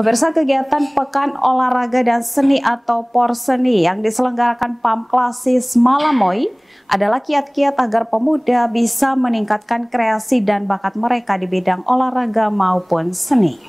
Pemirsa kegiatan Pekan Olahraga dan Seni atau Porseni yang diselenggarakan PAM Klasis Malamoy adalah kiat-kiat agar pemuda bisa meningkatkan kreasi dan bakat mereka di bidang olahraga maupun seni.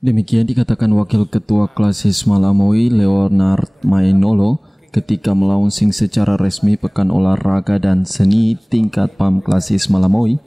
Demikian dikatakan Wakil Ketua Klasis Malamoy Leonard Mainolo ketika melaunching secara resmi Pekan Olahraga dan Seni tingkat PAM Klasis Malamoy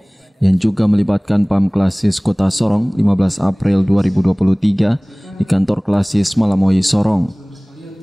yang juga melibatkan PAM Klasis Kota Sorong 15 April 2023 di kantor Klasis Malamoy Sorong.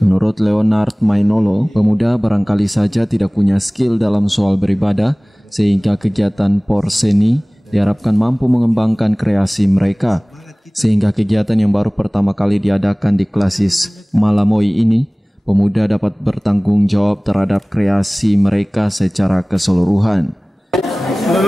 Menurut Leonard Mainolo, pemuda barangkali saja tidak punya skill dalam soal beribadah sehingga kegiatan Porseni diharapkan mampu mengembangkan kreasi mereka. Sehingga kegiatan yang baru pertama kali diadakan di Klasis Malamoy ini, pemuda dapat bertanggung jawab terhadap kreasi mereka secara keseluruhan.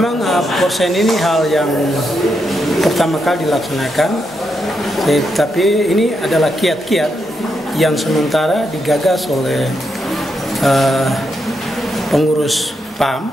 Memang uh, ini hal yang pertama kali dilaksanakan, eh, tapi ini adalah kiat-kiat yang sementara digagas oleh uh, pengurus PAM,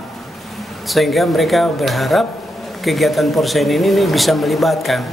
sehingga mereka berharap kegiatan porsen ini, ini bisa melibatkan.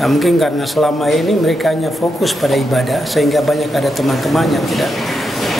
Nah, mungkin karena selama ini mereka hanya fokus pada ibadah, sehingga banyak ada teman-teman yang tidak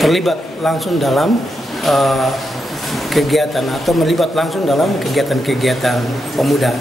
terlibat langsung dalam uh, kegiatan atau melibat langsung dalam kegiatan-kegiatan pemuda.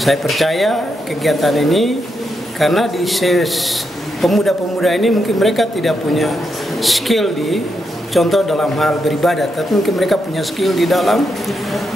Saya percaya kegiatan ini karena di pemuda-pemuda ini mungkin mereka tidak punya skill di contoh dalam hal beribadah, tapi mungkin mereka punya skill di dalam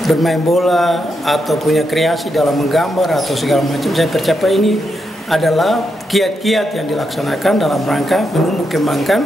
bermain bola atau punya kreasi dalam menggambar atau segala macam. Saya percaya ini adalah kiat-kiat yang dilaksanakan dalam rangka menumbuh kembangkan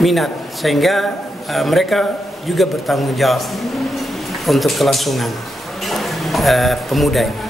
minat sehingga uh, mereka juga bertanggung jawab untuk kelangsungan uh, pemuda ini.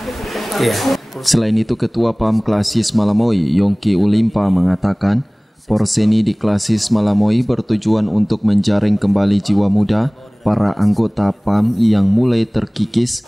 Yeah. Selain itu, Ketua PAM Klasis Malamoy, Yongki Ulimpa mengatakan, Porseni di Klasis Malamoy bertujuan untuk menjaring kembali jiwa muda para anggota PAM yang mulai terkikis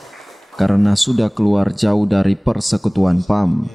karena sudah keluar jauh dari persekutuan PAM.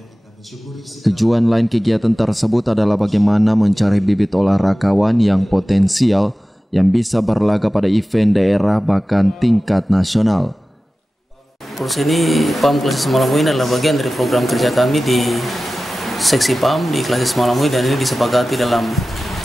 Tujuan lain kegiatan tersebut adalah bagaimana mencari bibit olahragawan yang potensial yang bisa berlaga pada event daerah bahkan tingkat nasional. Terus ini PAM Klasis Malamui adalah bagian dari program kerja kami di seksi PAM di Klasis Malamui dan ini disepakati dalam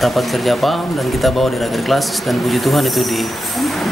rapat kerja PAM dan kita bawa di raker klasis dan puji Tuhan itu di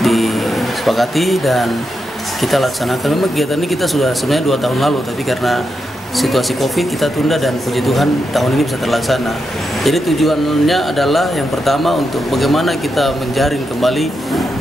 disepakati dan kita laksanakan. Memang kegiatan ini kita sudah sebenarnya dua tahun lalu tapi karena situasi COVID kita tunda dan puji Tuhan tahun ini bisa terlaksana. Jadi tujuannya adalah yang pertama untuk bagaimana kita menjaring kembali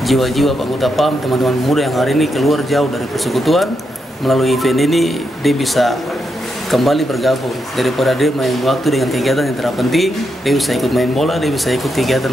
jiwa-jiwa anggota PAM, teman-teman muda yang hari ini keluar jauh dari persekutuan. Melalui event ini dia bisa kembali bergabung. Daripada dia main waktu dengan kegiatan yang terpenting dia bisa ikut main bola dia bisa ikut kegiatan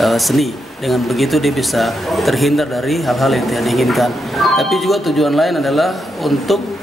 uh, seni. Dengan begitu dia bisa terhindar dari hal-hal yang tidak diinginkan. Tapi juga tujuan lain adalah untuk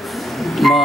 me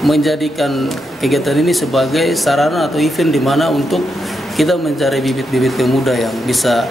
menjadikan kegiatan ini sebagai sarana atau event di mana untuk kita mencari bibit-bibit pemuda yang bisa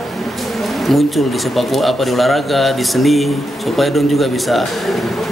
muncul di sepak bola apa di olahraga, di seni supaya don juga bisa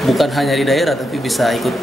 bukan hanya di daerah tapi bisa ikut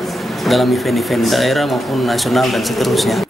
dalam event-event daerah maupun nasional dan seterusnya.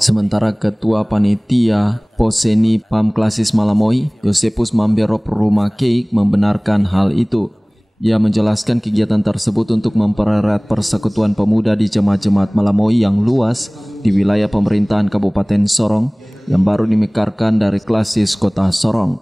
Sementara Ketua Panitia Poseni Pam Klasis Malamoy, Yosepus Mamberop Rumah Keik membenarkan hal itu. Ia menjelaskan kegiatan tersebut untuk mempererat persekutuan pemuda di jemaat-jemaat Malamoy yang luas di wilayah pemerintahan Kabupaten Sorong yang baru dimekarkan dari klasis kota Sorong.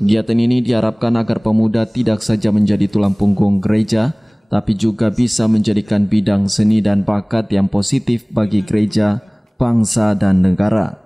Kegiatan ini diharapkan agar pemuda tidak saja menjadi tulang punggung gereja, tapi juga bisa menjadikan bidang seni dan bakat yang positif bagi gereja, bangsa, dan negara.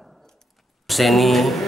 Seni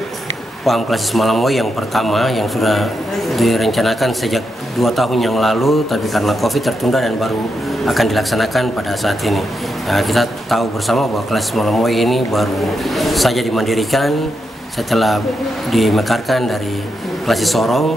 Pam Klasis Malamoy yang pertama yang sudah direncanakan sejak dua tahun yang lalu tapi karena Covid tertunda dan baru akan dilaksanakan pada saat ini. Nah, kita tahu bersama bahwa Klasis Malamoy ini baru saja dimandirikan setelah dimekarkan dari Klasis Sorong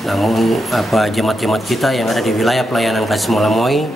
namun apa jemaat-jemaat kita yang ada di wilayah pelayanan Klasis Malamoy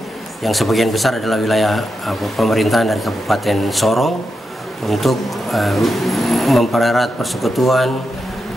yang sebagian besar adalah wilayah apa, pemerintahan dari Kabupaten Sorong untuk uh, mempererat persekutuan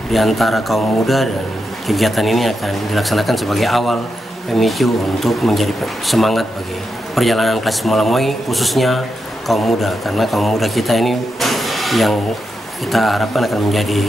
di antara kaum muda dan kegiatan ini akan dilaksanakan sebagai awal pemicu untuk menjadi semangat bagi perjalanan kelas Malamoy khususnya kaum muda. Karena kaum muda kita ini yang kita harapkan akan menjadi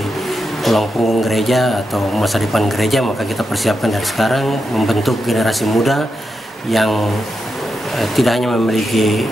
tulang punggung gereja atau masa depan gereja maka kita persiapkan dari sekarang membentuk generasi muda yang eh, tidak hanya memiliki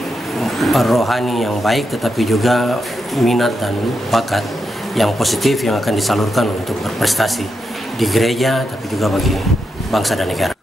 rohani yang baik tetapi juga minat dan bakat yang positif yang akan disalurkan untuk berprestasi di gereja tapi juga bagi bangsa dan negara.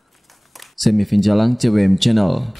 Semi Finjalang CWM Channel.